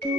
নমস্কার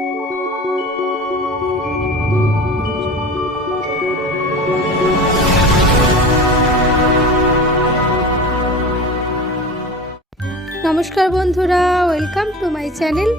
বন্ধুরা, welcome to my channel.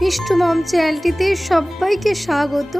Mishtu Mom চ্যানেলটিতে সবাইকে স্বাগত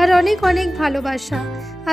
আর অনেক অনেক ভালোবাসা।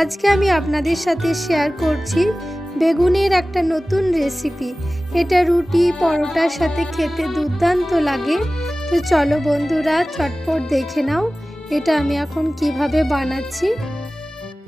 আজকে আমি আপনাদের সাথে শেয়ার করছি বেগুনের একটা নতুন রেসিপি এটা রুটি, পরোটার সাথে খেতে দুর্দান্ত লাগে। তো চলো বন্ধুরা, চটপট দেখে নাও এটা আমি এখন কীভাবে বানাচ্ছি।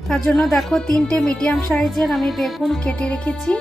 তার জন্য দেখো তিনটে মিডিয়াম সাইজের আমি বেগুন কেটে রেখেছি।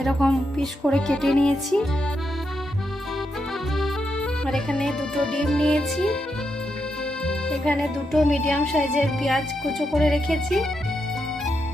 এরকম পিস করে কেটে নিয়েছি। আর এখানে দুটো ডিম নিয়েছি। এখানে দুটো মিডিয়াম সাইজের পেঁয়াজ কুচো করে রেখেছি।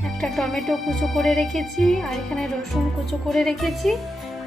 একটা টমেটো কুচো করে রেখেছি। আর এখানে রসুন কুচো করে রেখেছি।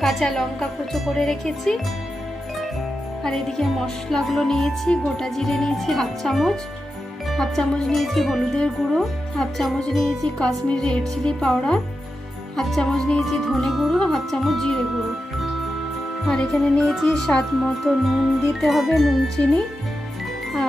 কাঁচা লঙ্কা কুচো করে রেখেছি। আর এদিকে মশলাগুলো নিয়েছি, গোটা জিরে নিয়েছি হাফ চামচ হাফ চামচ নিয়েছি হলুদের গুঁড়ো, হাফ চামচ নিয়েছি Kashmir red chilli powder, half চামচ নিয়েছি ধনে গুঁড়ো, হাফ চামচ জিরে গুঁড়ো। আর এখানে নিয়েছি স্বাদ মতো নুন দিতে হবে, নুন চিনি।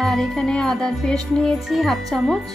আর এখানে আদার পেস্ট নিয়েছি হাফ চামচ।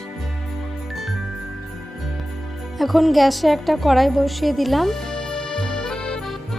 এখন গ্যাসে একটা কড়াই বসিয়ে দিলাম।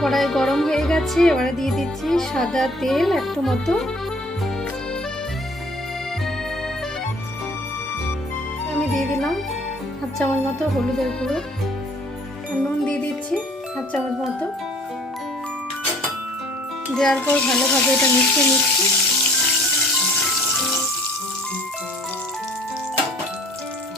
কড়াই গরম হয়ে গেছে, এবারে দিয়ে দিচ্ছি সাদা তেল একটু মতো। আমি দিয়ে দিলাম হাফ চামচ মতো হলুদের গুঁড়ো। নুন দিয়ে দিচ্ছি হাফ চামচ মতো। দেওয়ার পর ভালোভাবে এটা মিশিয়ে নিচ্ছি।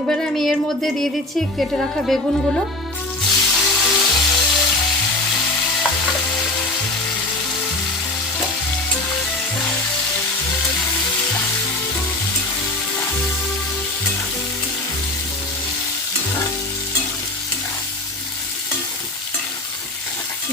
এবারে আমি এর মধ্যে দিয়ে দিচ্ছি কেটে রাখা বেগুনগুলো।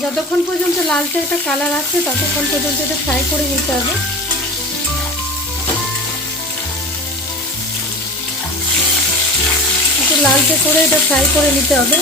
যতক্ষণ পর্যন্ত লালচে একটা কালার আছে ততক্ষণ পর্যন্ত এটা ফ্রাই করে নিতে হবে। একটু লালচে করে এটা ফ্রাই করে নিতে হবে।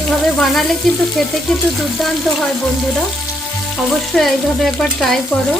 এভাবে বানালে কিন্তু খেতে কিন্তু দুর্দান্ত হয় বন্ধুরা। অবশ্যই এইভাবে একবার ট্রাই করো।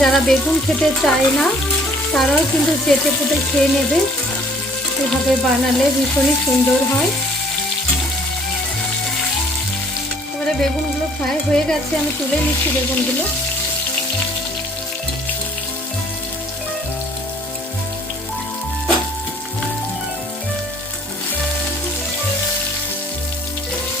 যারা বেগুন খেতে চায় না, তারাও কিন্তু চেটে পুটে খেয়ে নেবে। এভাবে বানালে ভীষণই সুন্দর হয়। এবারে বেগুনগুলো ফ্রাই হয়ে গেছে, আমি তুলে নিচ্ছি বেগুনগুলো।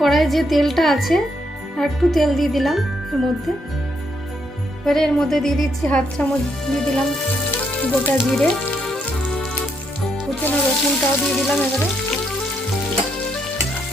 কড়াইয়ে যে তেলটা আছে, আর একটু তেল দিয়ে দিলাম এর মধ্যে। এবারে এর মধ্যে দিয়ে দিচ্ছি হাত চামচ দিয়ে দিলাম গোটা জিরে। কুচনো রসুনটাও দিয়ে দিলাম এবারে।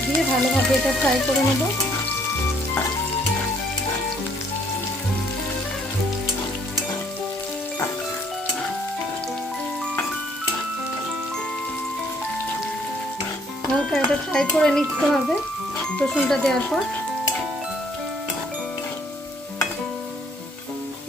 দিয়ে ভালোভাবে এটা ফ্রাই করে নেব। হালকা এটা ফ্রাই করে নিতে হবে। রসুনটা দেওয়ার পর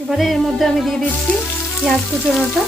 এবারে এর মধ্যে আমি দিয়ে দিচ্ছি পেঁয়াজ কুচোনোটা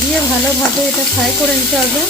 দিয়ে ভালোভাবে এটা ফ্রাই করে নিতে হবে।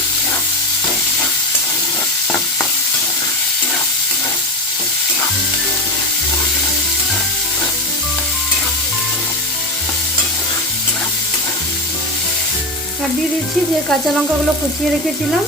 আর দিয়ে দিচ্ছি, যে কাঁচা লঙ্কাগুলো কুচিয়ে রেখেছিলাম,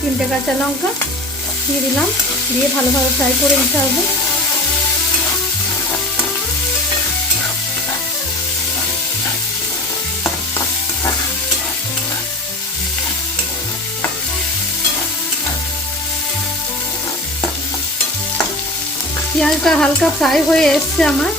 তিনটে কাঁচা লঙ্কা দিয়ে দিলাম, দিয়ে ভালোভাবে ফ্রাই করে নিতে হবে। পেঁয়াজটা হালকা ফ্রাই হয়ে এসছে আমার।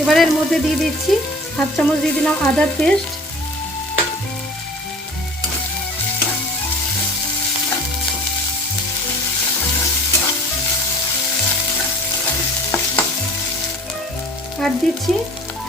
এবারে এর মধ্যে দিয়ে দিচ্ছি, হাফ চামচ দিয়ে দিলাম আদার পেস্ট। আর দিচ্ছি।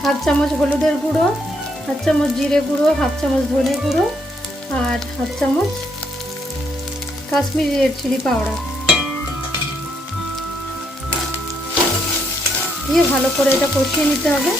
হাফ চামচ হলুদের গুঁড়ো, হাফ চামচ জিরে গুঁড়ো, হাফ চামচ ধনে গুঁড়ো আর হাফ চামচ কাশ্মীরি রেড চিলি পাউডার। দিয়ে ভালো করে এটা কষিয়ে নিতে হবে।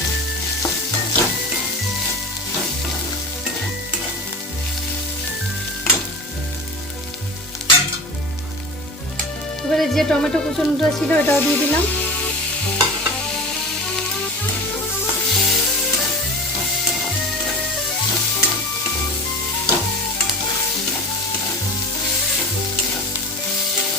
এবারে যে টমেটো কুচুনটা ছিল এটাও দিয়ে দিলাম।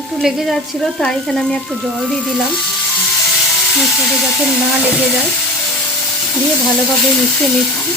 একটু লেগে যাচ্ছিল, তাই এখানে আমি একটু জল দিয়ে দিলাম। মশলাটা যাতে না লেগে যায়। দিয়ে ভালোভাবে মিশিয়ে নিচ্ছি।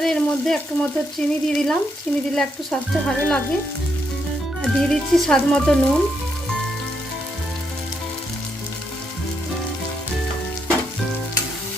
এবারে এর মধ্যে একটু মতো চিনি দিয়ে দিলাম। চিনি দিলে একটু স্বাদটা ভালো লাগে। আর দিয়ে দিচ্ছি স্বাদ মতো নুন।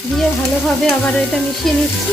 দিয়ে ভালোভাবে আবার এটা মিশিয়ে নিচ্ছি।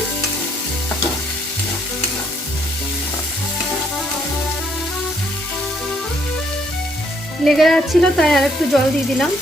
লেগে যাচ্ছিল তাই আর একটু জল দিয়ে দিলাম।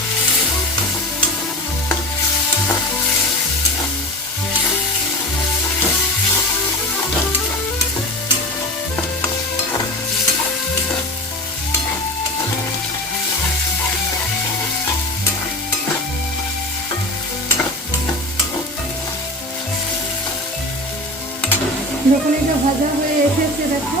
যখন এটা ভাজা হয়ে এসেছে, দেখো।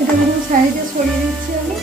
এটা যখন সাইডে সরিয়ে দিচ্ছি আমি।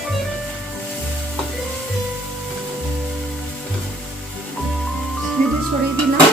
সাইডে সরিয়ে দিলাম।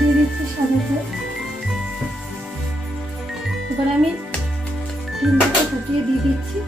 দিয়ে দিচ্ছি এবার আমি ফুটিয়ে দিয়ে দিচ্ছি।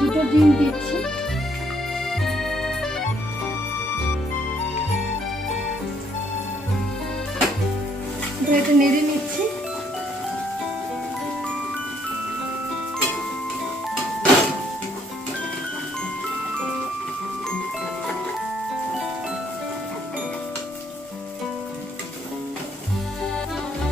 দুটো ডিম দিচ্ছি। এটা নেড়ে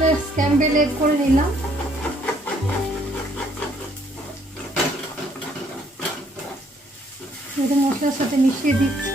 আমি স্ক্যাম্বেল এগ করে নিলাম। এটা মশলার সাথে মিশিয়ে দিচ্ছি।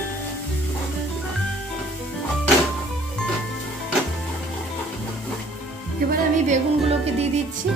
এবার আমি বেগুনগুলোকে দিয়ে দিচ্ছি।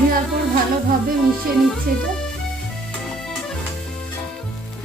দেওয়ার পর ভালোভাবে মিশিয়ে নিচ্ছে এটা।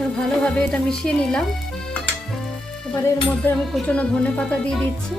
এবার ভালোভাবে এটা মিশিয়ে নিলাম। এবার এর মধ্যে আমি কুচনো ধনে পাতা দিয়ে দিচ্ছি।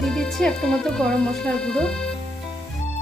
দিয়ে দিচ্ছি একটু মতো গরম মশলার গুঁড়ো।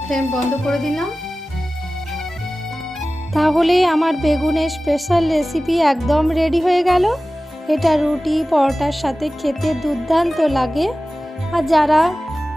ফ্লেম বন্ধ করে দিলাম। তাহলে আমার বেগুনের স্পেশাল রেসিপি একদম রেডি হয়ে গেল। এটা রুটি, পরোটার সাথে খেতে দুর্দান্ত লাগে। আর যারা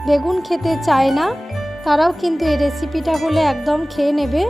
বেগুন খেতে চায় না, তারাও কিন্তু এই রেসিপিটা হলে একদম খেয়ে নেবে।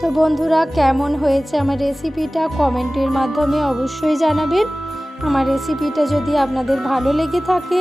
তো বন্ধুরা, কেমন হয়েছে আমার রেসিপিটা কমেন্টের মাধ্যমে অবশ্যই জানাবেন। আমার রেসিপিটা যদি আপনাদের ভালো লেগে থাকে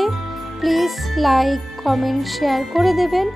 প্লিজ লাইক কমেন্ট শেয়ার করে দেবেন।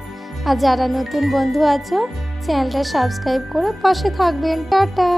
আর যারা নতুন বন্ধু আছো চ্যানেলটা সাবস্ক্রাইব করে পাশে থাকবেন। টাটা!